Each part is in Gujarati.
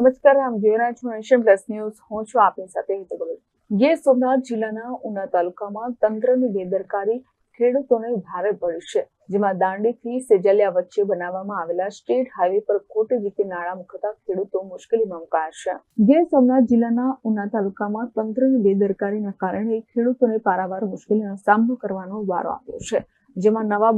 નમસ્કાર, આમ જોઈ રહ્યા છો નેશન પ્લસ ન્યૂઝ. હું છું આપની સાથે હિતગોલ ગીર સોમનાથ જિલ્લાના ઉના તાલુકામાં તંત્રની બેદરકારી ખેડૂતોને ભારે પડી છે, જેમાં દાંડીથી સેજલિયા વચ્ચે બનાવવામાં આવેલા સ્ટેટ હાઈવે પર ખોટી રીતે નાણાં મુકતા ખેડૂતો મુશ્કેલીમાં મુકાયા છે. ગીર સોમનાથ જિલ્લાના ઉના તાલુકામાં તંત્રની બેદરકારીના કારણે ખેડૂતોને પારાવાર મુશ્કેલીનો સામનો કરવાનો વારો આવ્યો છે, જેમાં નવા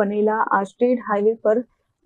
બનેલા આ સ્ટેટ હાઈવે પર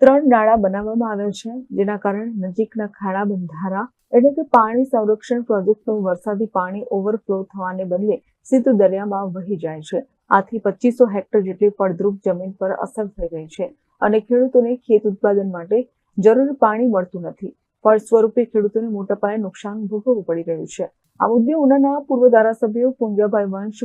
ત્રણ નાળા બનાવવામાં આવ્યા છે, જેના કારણે નજીકના ખાડા બંધારા એટલે કે પાણી સંરક્ષણ પ્રોજેક્ટનું વરસાદી પાણી ઓવરફ્લો થવાને બદલે સીધું દરિયામાં વહી જાય છે. આથી પચીસો હેક્ટર જેટલી ફળદ્રુપ જમીન પર અસર થઈ ગઈ છે અને ખેડૂતોને ખેત ઉત્પાદન માટે જરૂરી પાણી મળતું નથી. ફળ સ્વરૂપે ખેડૂતોને મોટા પાયે નુકસાન ભોગવવું પડી રહ્યું છે. આ મુદ્દે ઉનાના પૂર્વ ધારાસભ્ય પુંજાભાઈ વંશ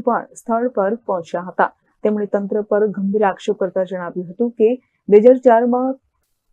પણ સ્થળ પર પહોંચ્યા હતા. તેમણે તંત્ર પર ગંભીર આક્ષેપ કરતા જણાવ્યું હતું કે બે હજાર ચારમાં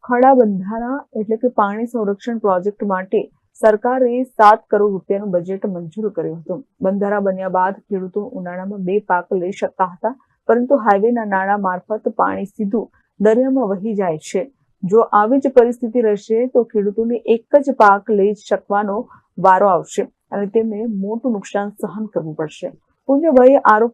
ખડા બંધારા એટલે કે પાણી સંરક્ષણ પ્રોજેક્ટ માટે સરકારે સાત કરોડ રૂપિયાનું બજેટ મંજૂર કર્યું હતું. બંધારા બન્યા બાદ ખેડૂતો ઉનાળામાં બે પાક લઈ શકતા હતા, પરંતુ હાઈવેના નાણાં મારફત પાણી સીધું દરિયામાં વહી જાય છે. જો આવી જ પરિસ્થિતિ રહેશે, તો ખેડૂતોને એક જ પાક લઈ શકવાનો વારો આવશે અને તેમને મોટું નુકસાન સહન કરવું પડશે. પુંજાભાઈએ આરોપ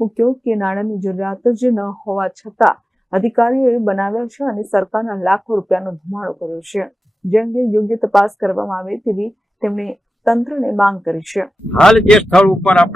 મૂક્યો કે નાણાંની જરૂરિયાત જ ન હોવા છતાં અધિકારીઓએ બનાવ્યા છે અને સરકારના લાખો રૂપિયાનો ધુમાડો કર્યો છે. જે અંગે યોગ્ય તપાસ કરવામાં આવે તેવી તેમણે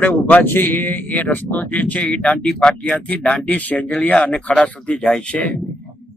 ઊભા છે એ રસ્તો જે છે એ દાંડી પાટિયાથી દાંડી સેંજલિયા અને ખડા સુધી જાય છે.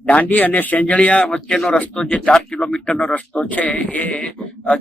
દાંડી અને સેંજલિયા વચ્ચેનો રસ્તો જે ચાર કિલોમીટરનો રસ્તો છે, એ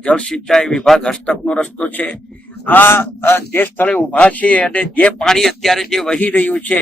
જળ સિંચાઈ વિભાગ હસ્તકનો રસ્તો છે. આ જે સ્થળે ઊભા છે અને જે પાણી અત્યારે જે વહી રહ્યું છે,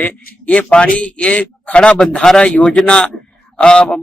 એ પાણી એ ખડા બંધારા યોજના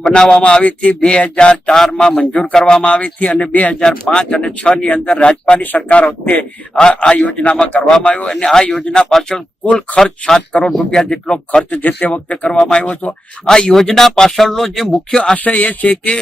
બનાવવામાં આવી હતી. બે હજાર ચારમાં મંજૂર કરવામાં આવી હતી અને બે હજાર પાંચ અને છ ની અંદર રાજપાની સરકાર વખતે આ યોજનામાં કરવામાં આવ્યો અને આ યોજના પાછળ કુલ ખર્ચ સાત કરોડ રૂપિયા જેટલો ખર્ચ જે તે વખતે કરવામાં આવ્યો હતો. આ યોજના પાછળનો જે મુખ્ય આશય એ છે કે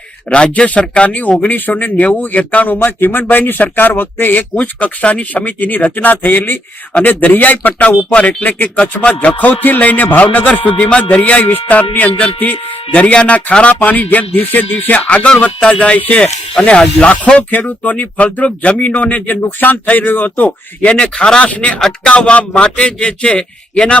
રાજ્ય સરકારની ઓગણીસો ને નેવું એકાણુંમાં ચીમનભાઈની સરકાર વખતે એક ઉચ્ચ કક્ષાની સમિતિની રચના થયેલી અને દરિયાઈ પટ્ટા ઉપર એટલે કે કચ્છમાં જખૌથી લઈને ભાવનગર સુધીમાં દરિયાઈ વિસ્તારની અંદરથી દરિયાના ખારા પાણી જેમ દિવસે દિવસે આગળ વધતા જાય છે અને લાખો ખેડૂતોની ફળદ્રુપ જમીનોને જે નુકસાન થઈ રહ્યું હતું, એને ખારાશને અટકાવવા માટે જે છે, એના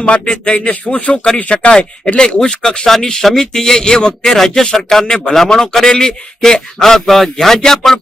માટે થઈને શું શું કરી શકાય? એટલે ઉચ્ચ કક્ષાની સમિતિએ એ વખતે રાજ્ય સરકારને ભલામણો કરેલી કે જ્યાં જ્યાં પણ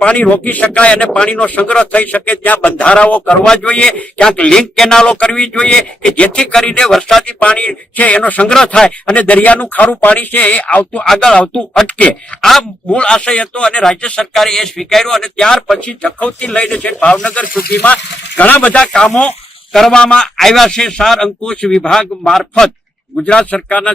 પાણી રોકી શકાય અને પાણીનો સંગ્રહ થઈ શકે, ત્યાં બંધારાઓ કરવા જોઈએ, ક્યાંક લિંક કેનાલો કરવી જોઈએ, કે જેથી કરીને વરસાદી પાણી છે એનો સંગ્રહ થાય અને દરિયાનું ખારું પાણી છે એ આવતું, આગળ આવતું અટકે. આ મૂળ આશય હતો અને રાજ્ય સરકારે એ સ્વીકાર્યું અને ત્યાર પછી જખૌથી લઈને છે ભાવનગર સુધીમાં ઘણા બધા કામો કરવામાં આવ્યા છે સાર અંકુશ વિભાગ મારફત. ગુજરાત સરકારના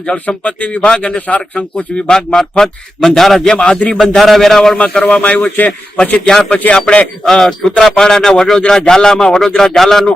જળસંપત્તિ વિભાગ અને સાર સંકુચ વિભાગ મારફત બંધારા જેમ આદરી બંધારા વેરાવળમાં કરવામાં આવ્યો છે. પછી ત્યાર પછી આપણે સુત્રાપાડાના વડોદરા ઝાલામાં, વડોદરા ઝાલાનો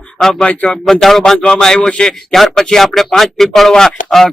બંધારો બાંધવામાં આવ્યો છે. ત્યાર પછી આપણે પાંચ પીપળવા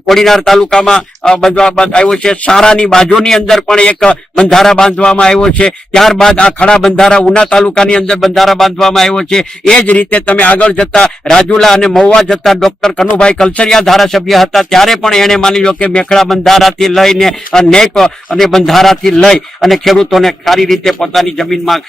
કોડીનાર તાલુકામાં બાંધવા આવ્યો છે. સારાની બાજુની અંદર પણ એક બંધારા બાંધવામાં આવ્યો છે. ત્યારબાદ આ ખડા બંધારા ઉના તાલુકાની અંદર બંધારા બાંધવામાં આવ્યો છે. એ જ રીતે તમે આગળ જતા રાજુલા અને મહુવા જતા ડોક્ટર કનુભાઈ કલસરિયા ધારાસભ્ય હતા. ત્યારે પણ એને માની લો કે મેખડા બંધારાથી લઈને નેપ અને બંધારાથી લઈ અને ખેડૂતોને સારી રીતે પોતાની જમીનમાં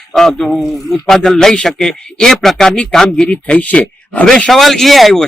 ઉત્પાદન લઈ શકે એ પ્રકારની કામગીરી થઈ છે. હવે સવાલ એ આવ્યો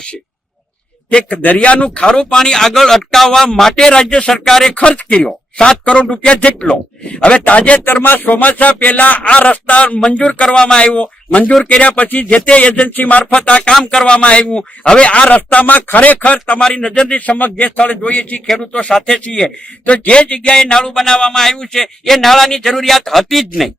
છે કે દરિયાનું ખારું પાણી આગળ અટકાવવા માટે રાજ્ય સરકારે ખર્ચ કર્યો. સાત કરોડ રૂપિયા જેટલો. હવે તાજેતરમાં ચોમાસા પહેલા આ રસ્તા મંજૂર કરવામાં આવ્યો. મંજૂર કર્યા પછી જે તે એજન્સી મારફત આ કામ કરવામાં આવ્યું. હવે આ રસ્તામાં ખરેખર તમારી નજરની સમક્ષ જે સ્થળે જોઈએ છીએ, ખેડૂતો સાથે છીએ. તો જે જગ્યાએ નાળું બનાવવામાં આવ્યું છે, એ નાળાની જરૂરિયાત હતી જ નહીં.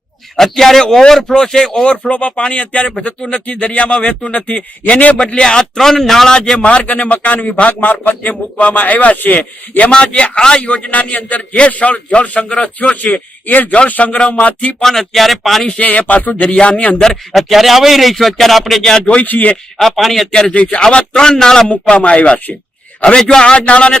અત્યારે ઓવરફ્લો છે, ઓવરફ્લોમાં પાણી અત્યારે જતું નથી, દરિયામાં વહેતું નથી. એને બદલે આ ત્રણ નાળા જે માર્ગ અને મકાન વિભાગ મારફત જે મૂકવામાં આવ્યા છે, એમાં જે આ યોજનાની અંદર જે જળ સંગ્રહ થયો છે, એ જળ સંગ્રહમાંથી પણ અત્યારે પાણી છે, એ પાછું દરિયાની અંદર અત્યારે આવી રહ્યું છે. અત્યારે આપણે જ્યાં જોઈ છીએ, આ પાણી અત્યારે જઈ છે. આવા ત્રણ નાળા મૂકવામાં આવ્યા છે. હવે જો આ નાળાને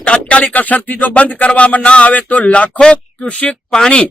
તાત્કાલિક અસરથી જો બંધ કરવામાં ના આવે તો લાખો ક્યુસેક પાણી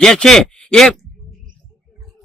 જે છે, એ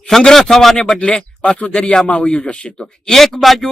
સંગ્રહ થવાને બદલે પાછું દરિયામાં વયું જશે તો. એક બાજુ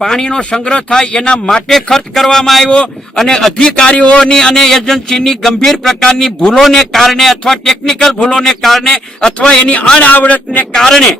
પાણીનો સંગ્રહ થાય એના માટે ખર્ચ કરવામાં આવ્યો અને અધિકારીઓની અને એજન્સીની ગંભીર પ્રકારની ભૂલોને કારણે અથવા ટેકનિકલ ભૂલોને કારણે અથવા એની અણઆવડતને કારણે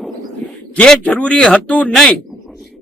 જે જરૂરી હતું નહીં,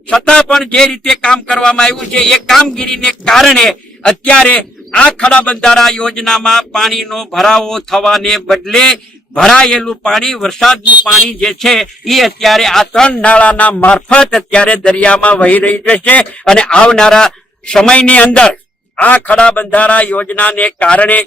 છતાં પણ જે રીતે કામ કરવામાં આવ્યું છે એ કામગીરીને કારણે અત્યારે આ ખડા બંધારા યોજનામાં પાણીનો ભરાવો થવાને બદલે ભરાયેલું પાણી, વરસાદનું પાણી જે છે એ અત્યારે આ ત્રણ નાળાના મારફત અત્યારે દરિયામાં વહી રહી છે અને આવનારા સમયની અંદર આ ખડા બંધારા યોજનાને કારણે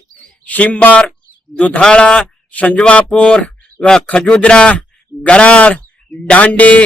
સિમ્બર દુધાળા, સંજવાપુર ખજુદરા, ગરાળ, દાંડી,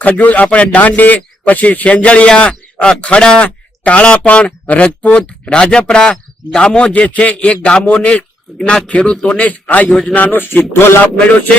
ખજુ, આપણે દાંડી, પછી સેંજળિયા ખડા, કાળાપણ, રજપૂત, રાજપરા ગામો જે છે, એ ગામોને ના ખેડૂતોને આ યોજનાનો સીધો લાભ મળ્યો છે.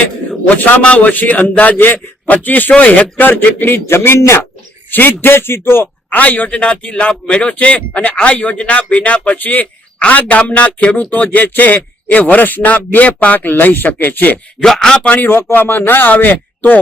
ઓછામાં ઓછી અંદાજે પચીસો હેક્ટર જેટલી જમીનના સીધે સીધો આ યોજનાથી લાભ મળ્યો છે અને આ યોજના બન્યા પછી આ ગામના ખેડૂતો જે છે એ વર્ષના બે પાક લઈ શકે છે. જો આ પાણી રોકવામાં ન આવે તો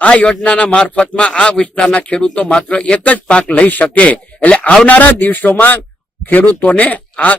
આ યોજનાના મારફતમાં આ વિસ્તારના ખેડૂતો માત્ર એક જ પાક લઈ શકે. એટલે આવનારા દિવસોમાં ખેડૂતોને આ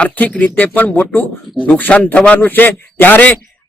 આર્થિક રીતે પણ મોટું નુકસાન થવાનું છે. ત્યારે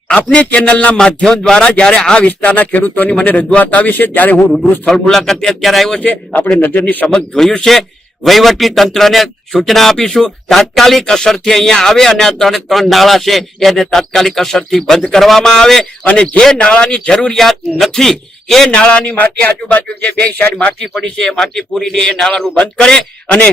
આપની ચેનલના માધ્યમ દ્વારા જ્યારે આ વિસ્તારના ખેડૂતોની મને રજૂઆત આવી છે, ત્યારે હું રૂબરૂ સ્થળ મુલાકાતે અત્યારે આવ્યો છે. આપણે નજરની સમક્ષ જોયું છે. વહીવટી તંત્રને સૂચના આપીશું. તાત્કાલિક અસરથી અહીંયા આવે અને આ ત્રણે ત્રણ નાળા છે, એને તાત્કાલિક અસરથી બંધ કરવામાં આવે. અને જે નાળાની જરૂરિયાત નથી, એ નાળાની માટી આજુબાજુ જે બે સાઈડ માટી પડી છે, એ માટી પૂરીને એ નાળાનું બંધ કરે. અને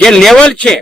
જે લેવલ છે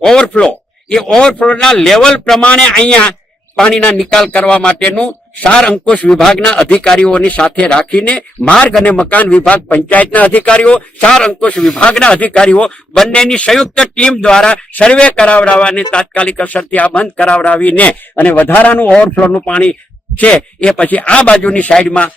ઓવરફ્લો. એ ઓવરફ્લોના લેવલ પ્રમાણે અહીંયા પાણીના નિકાલ કરવા માટેનું સાર અંકુશ વિભાગના અધિકારીઓની સાથે રાખીને માર્ગ અને મકાન વિભાગ પંચાયતના અધિકારીઓ, સાર અંકુશ વિભાગના અધિકારીઓ બંનેની સંયુક્ત ટીમ દ્વારા સર્વે કરાવડાવવાની તાત્કાલિક અસરથી આ બંધ કરાવડાવીને અને વધારાનું ઓવરફ્લોનું પાણી છે એ પછી આ બાજુની સાઈડમાં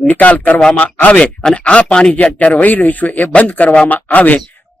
નિકાલ કરવામાં આવે અને આ પાણી જે અત્યારે વહી રહ્યું છે એ બંધ કરવામાં આવે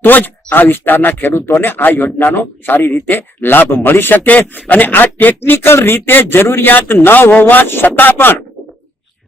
તો જ આ વિસ્તારના ખેડૂતોને આ યોજનાનો સારી રીતે લાભ મળી શકે અને આ ટેકનિકલ રીતે જરૂરિયાત ન હોવા છતાં પણ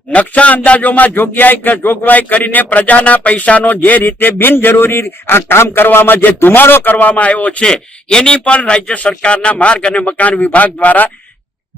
નકશા અંદાજોમાં જોગવાઈ જોગવાઈ કરીને પ્રજાના પૈસાનો જે રીતે બિનજરૂરી આ કામ કરવામાં જે ધુમાડો કરવામાં આવ્યો છે, એની પણ રાજ્ય સરકારના માર્ગ અને મકાન વિભાગ દ્વારા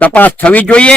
તપાસ થવી જોઈએ.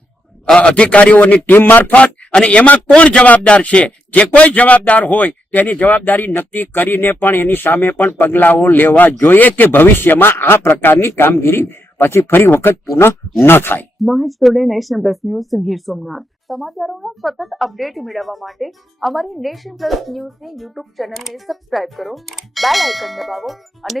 અધિકારીઓની ટીમ મારફત અને એમાં કોણ જવાબદાર છે? જે કોઈ જવાબદાર હોય તેની જવાબદારી નક્કી કરીને પણ એની સામે પણ પગલાઓ લેવા જોઈએ કે ભવિષ્યમાં આ પ્રકારની કામગીરી પછી ફરી વખત પુનઃ ન થાય. Mahesh Tode national plus news Gir Somnath. સમાચારોનો સતત અપડેટ મેળવવા માટે અમારી નેશન પ્લસ ન્યૂઝની યુટ્યુબ ચેનલને સબસ્ક્રાઇબ કરો બેલ આઇકન દબાવો અને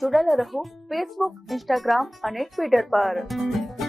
જોડાયેલા રહો ફેસબુક ઇન્સ્ટાગ્રામ અને ટ્વિટર પર.